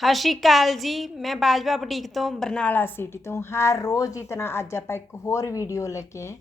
ਸਤਿ ਸ਼੍ਰੀ ਅਕਾਲ ਜੀ, ਮੈਂ ਬਾਜਵਾ ਬੁਟੀਕ ਤੋਂ ਬਰਨਾਲਾ ਸਿਟੀ ਤੋਂ। ਹਰ ਰੋਜ਼ ਦੀ ਤਰ੍ਹਾਂ ਅੱਜ ਆਪਾਂ ਇੱਕ ਹੋਰ ਵੀਡੀਓ ਲੈ ਕੇ ਆਏ।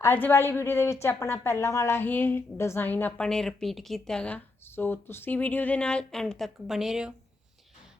ਅੱਜ ਵਾਲੀ ਵੀਡੀਓ ਦੇ ਵਿੱਚ ਆਪਣਾ ਪਹਿਲਾਂ ਵਾਲਾ ਹੀ ਡਿਜ਼ਾਈਨ ਆਪਾਂ ਨੇ ਰਿਪੀਟ ਕੀਤਾ ਹੈਗਾ। ਸੋ ਤੁਸੀਂ ਵੀਡੀਓ ਦੇ ਨਾਲ ਐਂਡ ਤੱਕ ਬਣੇ ਰਹੋ।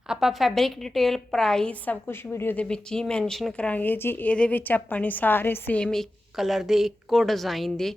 ਆਪਾਂ ਫੈਬਰਿਕ ਡਿਟੇਲ ਪ੍ਰਾਈਸ ਸਭ ਕੁਝ ਵੀਡੀਓ ਦੇ ਵਿੱਚ ਹੀ ਮੈਂਸ਼ਨ ਕਰਾਂਗੇ ਜੀ। ਇਹਦੇ ਵਿੱਚ ਆਪਾਂ ਨੇ ਸਾਰੇ ਸੇਮ ਇੱਕ ਕਲਰ ਦੇ, ਇੱਕੋ ਡਿਜ਼ਾਈਨ ਦੇ।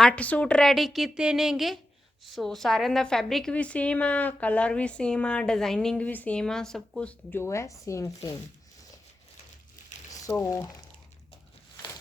8 ਸੂਟ ਰੈਡੀ ਕੀਤੇ ਨੇਗੇ। ਸੋ ਸਾਰਿਆਂ ਦਾ ਫੈਬਰਿਕ ਵੀ ਸੇਮ ਆ ਕਲਰ ਵੀ ਸੇਮ ਆ ਡਿਜ਼ਾਈਨਿੰਗ ਵੀ ਸੇਮ ਆ ਸਭ ਕੁਝ ਜੋ ਹੈ ਸੇਮ ਸੇਮ ਸੋ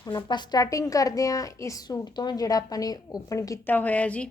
ਹੁਣ ਆਪਾਂ ਸਟਾਰਟਿੰਗ ਕਰਦੇ ਆ ਇਸ ਸੂਟ ਤੋਂ ਜਿਹੜਾ ਆਪਾਂ ਨੇ ਓਪਨ ਕੀਤਾ ਹੋਇਆ ਜੀ।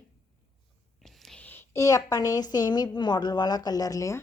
ਇਹ ਆਪਾਂ ਨੇ ਸੇਮ ਹੀ ਮਾਡਲ ਵਾਲਾ ਕਲਰ ਲਿਆ।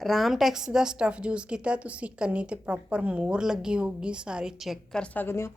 ਰਾਮ ਟੈਕਸ ਦਾ ਸਟਫ ਯੂਜ਼ ਕੀਤਾ, ਤੁਸੀਂ ਕੰਨੀ ਤੇ ਪ੍ਰੋਪਰ ਮੋਰ ਲੱਗੀ ਹੋਊਗੀ, ਸਾਰੇ ਚੈੱਕ ਕਰ ਸਕਦੇ ਹੋ।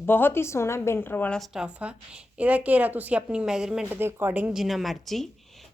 ਬਹੁਤ ਹੀ ਸੋਹਣਾ ਬੈਂਟਰ ਵਾਲਾ ਸਟਫ ਆ। ਇਹਦਾ ਘੇਰਾ ਤੁਸੀਂ ਆਪਣੀ ਮੈਜ਼ਰਮੈਂਟ ਦੇ ਅਕੋਰਡਿੰਗ ਜਿੰਨਾ ਮਰਜ਼ੀ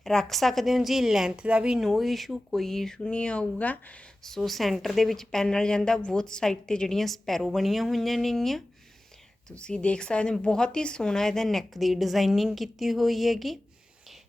ਰੱਖ ਸਕਦੇ ਹੋ ਜੀ। ਲੈਂਥ ਦਾ ਵੀ ਨੋ ਇਸ਼ੂ ਕੋਈ ਇਸ਼ੂ ਨਹੀਂ ਆਊਗਾ। ਸੋ ਸੈਂਟਰ ਦੇ ਵਿੱਚ ਪੈਨਲ ਜਾਂਦਾ ਬੋਥ ਸਾਈਡ ਤੇ ਜਿਹੜੀਆਂ ਸਪੈਰੋ ਬਣੀਆਂ ਹੋਈਆਂ ਨੇਗੀਆਂ। ਤੁਸੀਂ ਦੇਖ ਸਕਦੇ ਹੋ, ਬਹੁਤ ਹੀ ਸੋਹਣਾ ਇਹਦਾ ਨੈਕ ਦੀ ਡਿਜ਼ਾਈਨਿੰਗ ਕੀਤੀ ਹੋਈ ਹੈਗੀ।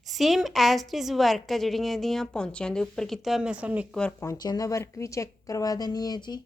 ਸੇਮ ਐਸ ਇਟ ਵਰਕ ਹੈ ਜਿਹੜੀਆਂ ਇਹਦੀਆਂ ਪੌਂਚਿਆਂ ਦੇ ਉੱਪਰ ਕੀਤਾ ਮੈਂ ਤੁਹਾਨੂੰ ਇੱਕ ਵਾਰ ਪੌਂਚਿਆਂ ਦਾ ਵਰਕ ਵੀ ਚੈੱਕ ਕਰਵਾ ਦਿੰਨੀ ਹੈ ਜੀ।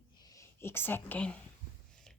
ਇੱਕ ਸੈਕਿੰਡ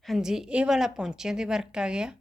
ਹਾਂਜੀ, ਇਹ ਵਾਲਾ ਪੌਂਚਿਆਂ ਦੇ ਵਰਕ ਆ ਗਿਆ।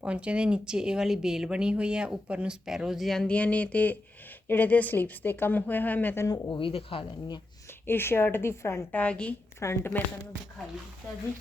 ਪੌਂਚਿਆਂ ਦੇ ਨੀਚੇ ਇਹ ਵਾਲੀ ਬੇਲ ਬਣੀ ਹੋਈ ਆ, ਉੱਪਰ ਨੂੰ ਸਪੈਰੋਜ਼ ਜਾਂਦੀਆਂ ਨੇ ਤੇ ਜਿਹੜੇ ਤੇ ਸਲੀਵਸ ਤੇ ਕੰਮ ਹੋਇਆ ਹੋਇਆ, ਮੈਂ ਤੁਹਾਨੂੰ ਉਹ ਵੀ ਦਿਖਾ ਦਿੰਨੀ ਆ। ਇਹ ਸ਼ਰਟ ਦੀ ਫਰੰਟ ਆ ਗਈ। ਫਰੰਟ ਮੈਂ ਤੁਹਾਨੂੰ ਦਿਖਾਈ ਦਿੱਤਾ ਜੀ।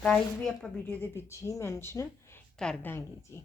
ਪ੍ਰਾਈਸ ਵੀ ਆਪਾਂ ਵੀਡੀਓ ਦੇ ਵਿੱਚ ਹੀ ਮੈਂਸ਼ਨ ਕਰ ਦਾਂਗੇ ਜੀ।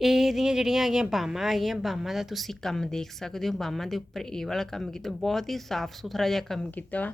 ਇਹਦੀਆਂ ਜਿਹੜੀਆਂ ਹੈਗੀਆਂ ਬਾਹਾਂ ਹੈਗੀਆਂ, ਬਾਹਾਂ ਦਾ ਤੁਸੀਂ ਕੰਮ ਦੇਖ ਸਕਦੇ ਹੋ। ਬਾਹਾਂ ਦੇ ਉੱਪਰ ਇਹ ਵਾਲਾ ਕੰਮ ਕੀਤਾ, ਬਹੁਤ ਹੀ ਸਾਫ਼ ਸੁਥਰਾ ਜਿਹਾ ਕੰਮ ਕੀਤਾ ਵਾ।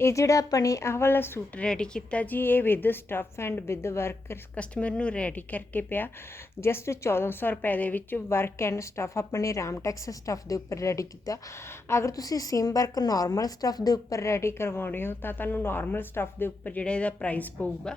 ਇਹ ਜਿਹੜਾ ਆਪਾਂ ਨੇ ਆਹ ਵਾਲਾ ਸੂਟ ਰੈਡੀ ਕੀਤਾ ਜੀ, ਇਹ with stuff and with work customer ਨੂੰ ਰੈਡੀ ਕਰਕੇ ਪਿਆ। ਜਸਟ 1400 ਰੁਪਏ ਦੇ ਵਿੱਚ ਵਰਕ ਐਂਡ ਸਟਫ ਆਪਣੇ ਰਾਮਟੈਕਸ ਸਟਫ ਦੇ ਉੱਪਰ ਰੈਡੀ ਕੀਤਾ। ਅਗਰ ਤੁਸੀਂ ਸੇਮ ਵਰਕ ਨਾਰਮਲ ਸਟਫ ਦੇ ਉੱਪਰ ਰੈਡੀ ਕਰਵਾਉਣੇ ਹੋ, ਤਾਂ ਤੁਹਾਨੂੰ ਨਾਰਮਲ ਸਟਫ ਦੇ ਉੱਪਰ ਜਿਹੜਾ ਇਹਦਾ ਪ੍ਰਾਈਸ ਪਊਗਾ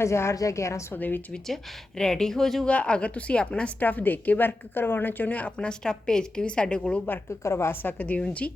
1000 ਜਾਂ 1100 ਦੇ ਵਿੱਚ ਵਿੱਚ ਰੈਡੀ ਹੋ ਜਾਊਗਾ। ਅਗਰ ਤੁਸੀਂ ਆਪਣਾ ਸਟਫ ਦੇ ਕੇ ਵਰਕ ਕਰਵਾਉਣਾ ਚਾਹੁੰਦੇ ਹੋ, ਆਪਣਾ ਸਟਫ ਭੇਜ ਕੇ ਵੀ ਸਾਡੇ ਕੋਲੋਂ ਵਰਕ ਕਰਵਾ ਸਕਦੇ ਹੋ ਜੀ।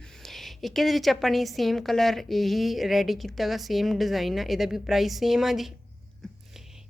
ਇੱਕ ਇਹਦੇ ਵਿੱਚ ਆਪਾਂ ਨੇ ਸੇਮ ਕਲਰ ਇਹੀ ਰੈਡੀ ਕੀਤਾਗਾ ਸੇਮ ਡਿਜ਼ਾਈਨ ਆ, ਇਹਦਾ ਵੀ ਪ੍ਰਾਈਸ ਸੇਮ ਆ ਜੀ।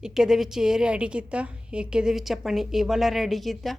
ਇੱਕ ਇਹਦੇ ਵਿੱਚ ਇਹ ਰੈਡੀ ਕੀਤਾ, ਇੱਕ ਇਹਦੇ ਵਿੱਚ ਆਪਾਂ ਨੇ ਇਹ ਵਾਲਾ ਰੈਡੀ ਕੀਤਾ,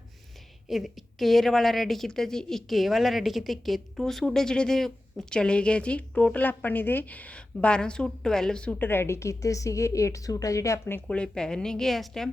ਇਹ ਕੇਰ ਵਾਲਾ ਰੈਡੀ ਕੀਤਾ ਜੀ, ਇੱਕ ਇਹ ਵਾਲਾ ਰੈਡੀ ਕੀਤਾ, ਇੱਕ ਟੂ ਸੂਟ ਜਿਹੜੇ ਦੇ ਚਲੇ ਗਏ ਜੀ ਟੋਟਲ ਆਪਾਂ ਨੇ ਦੇ 12 ਸੂਟ 12 ਸੂਟ ਰੈਡੀ ਕੀਤੇ ਸੀਗੇ। 8 ਸੂਟ ਆ ਜਿਹੜੇ ਆਪਣੇ ਕੋਲੇ ਪਏ ਨੇਗੇ ਇਸ ਟਾਈਮ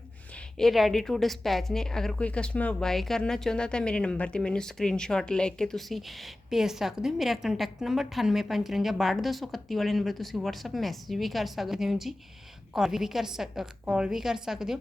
ਇਹ ਰੈਡੀ ਟੂ ਡਿਸਪੈਚ ਨੇ। ਅਗਰ ਕੋਈ ਕਸਟਮਰ ਬਾਈ ਕਰਨਾ ਚਾਹੁੰਦਾ ਤਾਂ ਮੇਰੇ ਨੰਬਰ ਤੇ ਮੈਨੂੰ ਸਕਰੀਨਸ਼ਾਟ ਲੈ ਕੇ ਤੁਸੀਂ ਭੇਜ ਸਕਦੇ ਹੋ। ਮੇਰਾ ਕੰਟੈਕਟ ਨੰਬਰ 9855623231 ਵਾਲੇ ਨੰਬਰ ਤੁਸੀਂ WhatsApp ਮੈਸੇਜ ਵੀ ਕਰ ਸਕਦੇ ਹੋ ਜੀ। ਕਾਲ ਵੀ ਕਰ ਕਾਲ ਵੀ ਕਰ ਸਕਦੇ ਹੋ।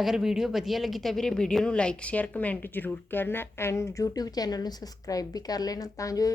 ਅਗਰ ਵੀਡੀਓ ਵਧੀਆ ਲੱਗੀ ਤਾਂ ਵੀਰੇ ਵੀਡੀਓ ਨੂੰ ਲਾਈਕ ਸ਼ੇਅਰ ਕਮੈਂਟ ਜ਼ਰੂਰ ਕਰਨਾ। ਐਂਡ YouTube ਚੈਨਲ ਨੂੰ ਸਬਸਕ੍ਰਾਈਬ ਵੀ ਕਰ ਲੈਣਾ ਤਾਂ ਜੋ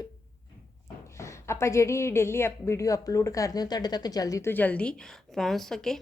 ਆਪਾਂ ਜਿਹੜੀ ਡੇਲੀ ਵੀਡੀਓ ਅਪਲੋਡ ਕਰਦੇ ਹਾਂ, ਤੁਹਾਡੇ ਤੱਕ ਜਲਦੀ ਤੋਂ ਜਲਦੀ ਪਹੁੰਚ ਸਕੇ।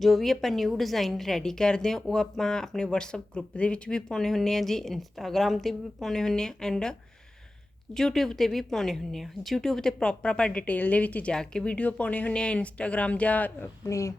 ਜੋ ਵੀ ਆਪਾਂ ਨਿਊ ਡਿਜ਼ਾਈਨ ਰੈਡੀ ਕਰਦੇ ਹਾਂ, ਉਹ ਆਪਾਂ ਆਪਣੇ WhatsApp ਗਰੁੱਪ ਦੇ ਵਿੱਚ ਵੀ ਪਾਉਣੇ ਹੁੰਨੇ ਆ ਜੀ, Instagram ਤੇ ਵੀ ਪਾਉਣੇ ਹੁੰਨੇ ਆ ਐਂਡ YouTube ਤੇ ਵੀ ਪਾਉਣੇ ਹੁੰਨੇ ਆ YouTube ਤੇ ਪ੍ਰੋਪਰ ਆਪਾਂ ਡਿਟੇਲ ਦੇ ਵਿੱਚ ਜਾ ਕੇ ਵੀਡੀਓ ਪਾਉਣੇ ਹੁੰਨੇ ਆ Instagram ਜਾਂ ਆਪਣੀ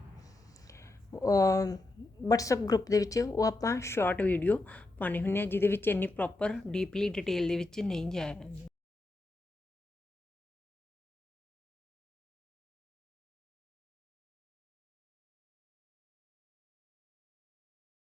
WhatsApp ਗਰੁੱਪ ਦੇ ਵਿੱਚ ਉਹ ਆਪਾਂ ਸ਼ਾਰਟ ਵੀਡੀਓ ਪਾਉਣੇ ਹੁੰਨੇ ਆ ਜਿਹਦੇ ਵਿੱਚ ਇੰਨੀ ਪ੍ਰੋਪਰ ਡੀਪਲੀ ਡਿਟੇਲ ਦੇ ਵਿੱਚ ਨਹੀਂ ਜਾਇਆ